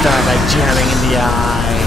Start by jamming in the eye.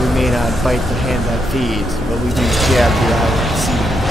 We may not bite the hand that feeds, but we do jab the eye that sees.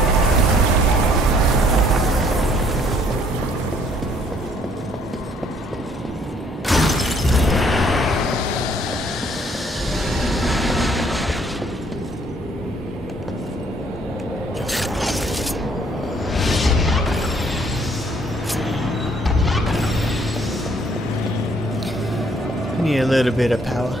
Little bit of power.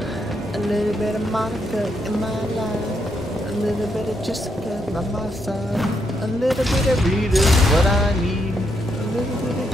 A little bit of Monica in my life. A little bit of Jessica by my side. A little bit of Rita's what I need. A little bit of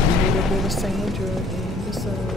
A little bit of Sandra in the sun.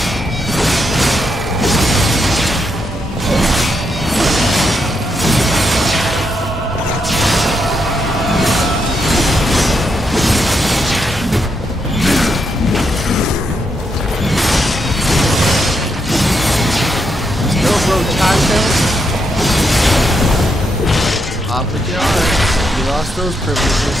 Lost those privileges.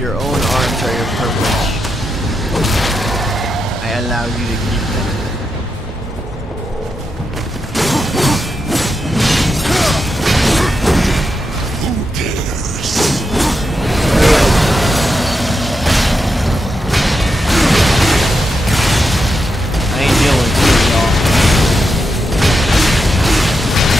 Your own arms are your privilege. I allow you to keep them.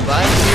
Say bye-bye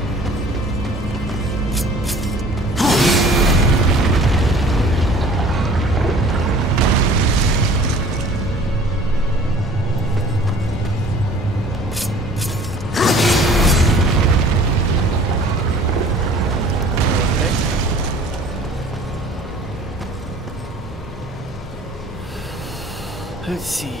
Let's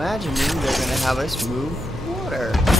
imagining they're gonna have us move water.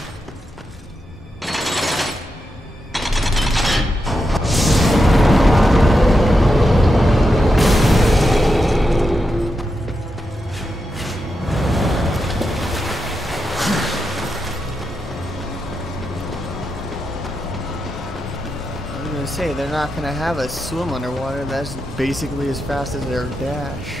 Not gonna have a swim underwater. That's basically as fast as their dash.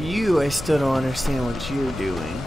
You, I still don't understand what you're doing.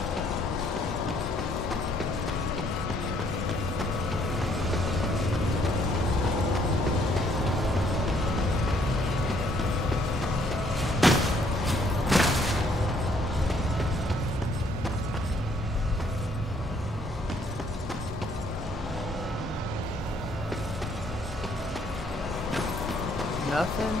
nothing?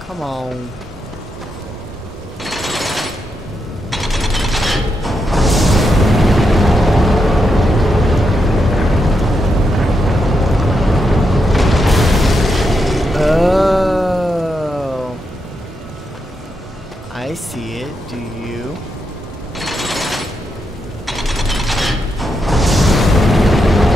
Come on.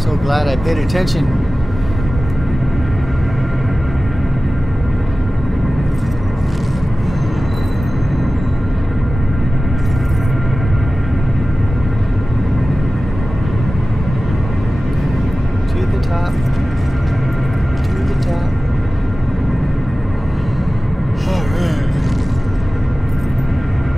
So glad I paid attention.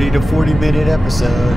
30 to 40 minute episode.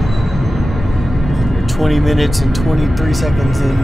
20 minutes and 23 seconds in.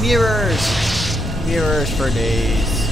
Mirrors! Mirrors for days.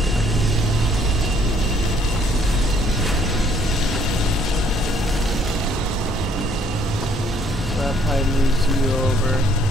That probably moves you over.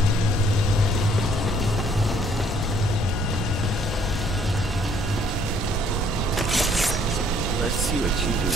Let's see what you do.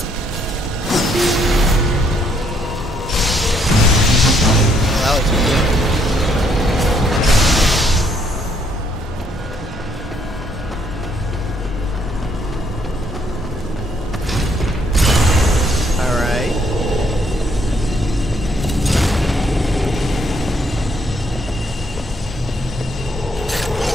That was good.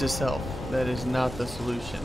To self, that is not the solution.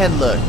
Had looked.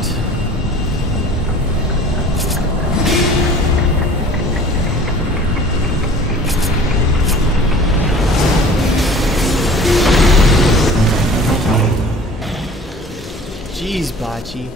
Jeez, Botchie.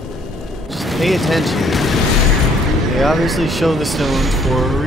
Just pay attention. They obviously show the stones for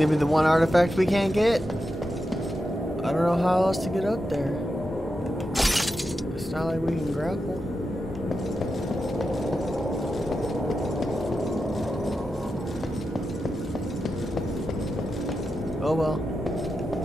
gonna be the one artifact we can't get. I don't know how else to get up there. It's not like we can grapple. Oh well.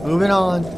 Moving on.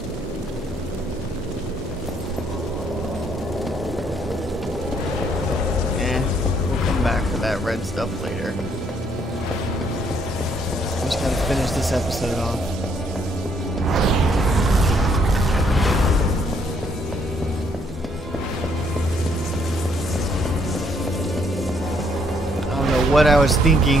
What I was thinking.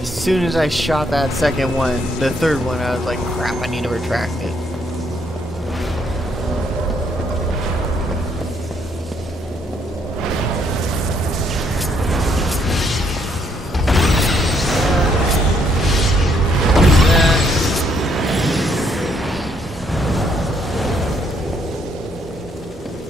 As soon as I shot that second one, the third one, I was like, crap, I need to retract it.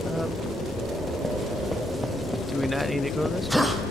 Uh, do we not need to go this way?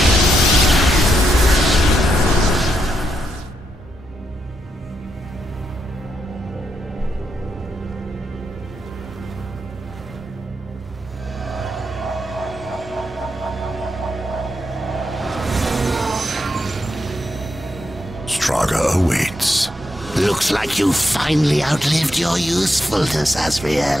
finally outlived your usefulness, Azrael.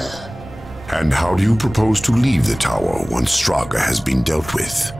And how do you propose to leave the tower once Straga has been dealt with?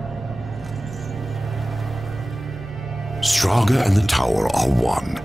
Straga and the tower are one.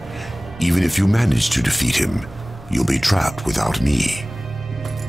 Even if you manage to defeat him, you'll be trapped without me.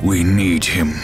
We need him.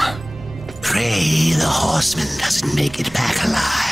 Pray the horseman doesn't make it back alive.